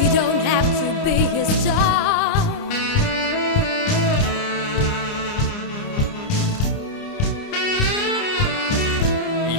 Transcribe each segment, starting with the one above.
You don't have to be a star.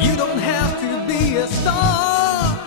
You don't have to be a star.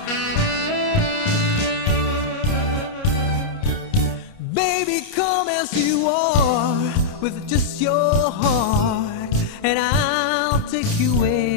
Baby, come as you are with just your heart, and I'll take you in.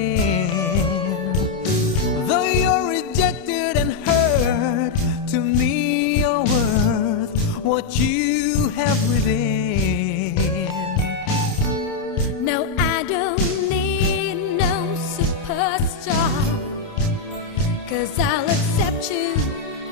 Cause I'll accept you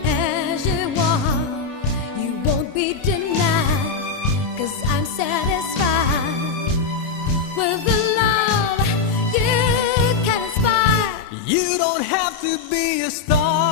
as you are. You won't be denied. Cause I'm satisfied with the love you can inspire. You don't have to be a star,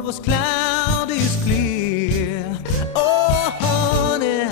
what was cloud is clear. Oh, honey.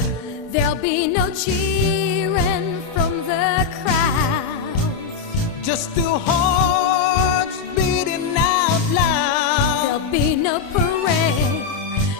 There'll be no cheering from the crowds. Just two hearts beating out loud. There'll be no parade,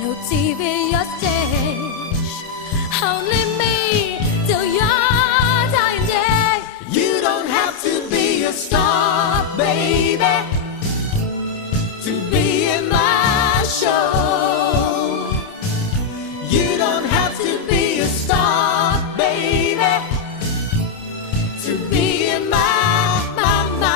no TV or stage. Only me till your dying day. You don't have to be a star, baby, show.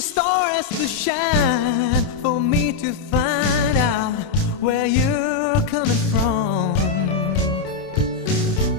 Don't think star has to shine for me to find out where you're coming from.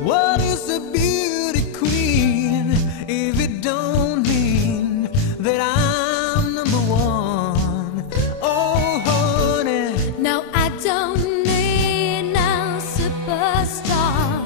What is a beauty queen if it don't mean that I'm number one? Oh, honey. No, I don't need no superstar.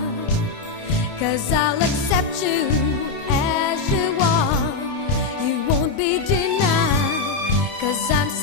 Cause I'll accept you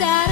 sad